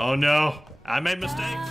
Oh no, I made mistakes.